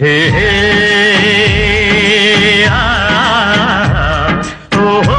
Hey, ah, oh, oh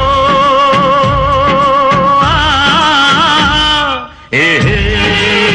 ah, eh, hey.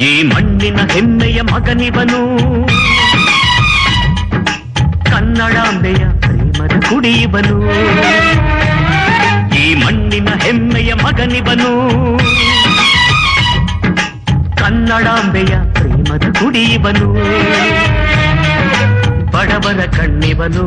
ಈ ಮಣ್ಣಿನ ಹೆಮ್ಮೆಯ ಮಗನಿವನು. ಕನ್ನಡಾಂಬೆಯ ಪ್ರೇಮದ ಕುಡಿಯುವನು. ಈ ಮಣ್ಣಿನ ಹೆಮ್ಮೆಯ ಮಗನಿವನು. ಕನ್ನಡಾಂಬೆಯ ಪ್ರೇಮದ ಕುಡಿಯುವನು. ಬಡವರ ಕಣ್ಣಿವನು,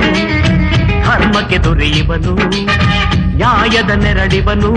ಧರ್ಮಕ್ಕೆ ದೊರೆಯುವನು, ನ್ಯಾಯದ ನೆರಳಿವನು,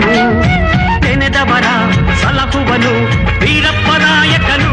ನೆನೆದವರ ಸಲಹುವನು. వీరప్ప నాయకను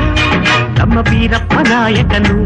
తమ వీరప్ప నాయకను.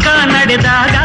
ನಾಯ್ಕ ನಡೆದಾಗ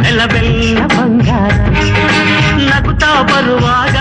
ನೆಲವೆಲ್ಲ ಬಂಗಾರ. ನಗುತ್ತಾ ಬರುವಾಗ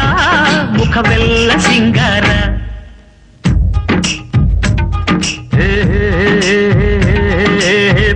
ಮುಖವೆಲ್ಲ ಸಿಂಗಾರ.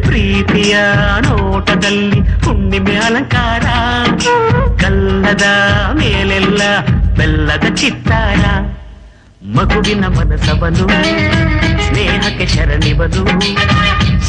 ಪ್ರೀತಿಯ ನೋಟದಲ್ಲಿ ಹುಣ್ಣಿಮೆ ಅಲಂಕಾರ. ಕಲ್ಲದ ಮೇಲೆಲ್ಲ ಬೆಲ್ಲದ ಚಿತ್ತಾರ. ಮಗುವಿನ ಮನಸವನು, ಸ್ನೇಹಕ್ಕೆ ಶರಣಿವನು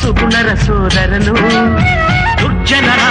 ಸುಗುಣರ ಸೋದರನು ದುರ್ಜನರ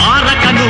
ಮಾರಕನು,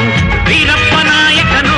ವೀರಪ್ಪ ನಾಯಕನು,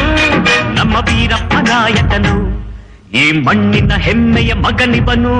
ನಮ್ಮ ವೀರಪ್ಪ ನಾಯಕನು, ಈ ಮಣ್ಣಿನ ಹೆಮ್ಮೆಯ ಮಗನಿವನು.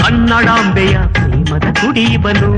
ಕನ್ನಡಾಂಬೆಯ ಪ್ರೇಮದ ಕುಡಿಯುವನು,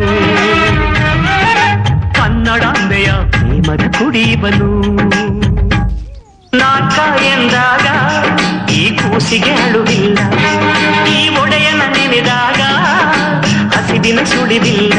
ಕನ್ನಡಾಂಬೆಯ ಪ್ರೇಮದ ಕುಡಿಯುವನು. ನಾಕ ಎಂದಾಗ ಈ ಕೂಸಿಗೆ ಅಳುವಿಲ್ಲ, ಈ ಒಡೆಯನ ನೆನೆದಾಗ ಹಸಿದಿನ ಸುಳಿವಿಲ್ಲ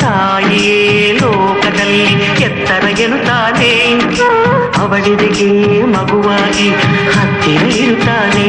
ತಾಯಿಯೇ ಲೋಕದಲ್ಲಿ ಎತ್ತರ ಎನ್ನುತ್ತಾನೆ. ಅವಳಿಗೆ ಮಗುವಾಗಿ ಹತ್ತಿರ ಇರುತ್ತಾನೆ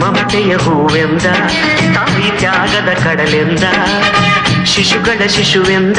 ಮಮತೆಯ ಹೂವೆಂದ, ತಾಯಿ ತ್ಯಾಗದ ಕಡಲೆಂದ, ಶಿಶುಗಳ ಶಿಶುವೆಂದ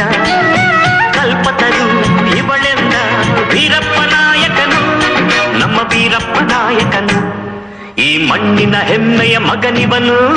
ಮಣ್ಣಿನ ಹೆಮ್ಮೆಯ ಮಗನಿವನು.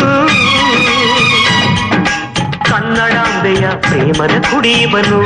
ಕನ್ನಡಾಂಬೆಯ ಪ್ರೇಮದ ಕುಡಿಯುವನು.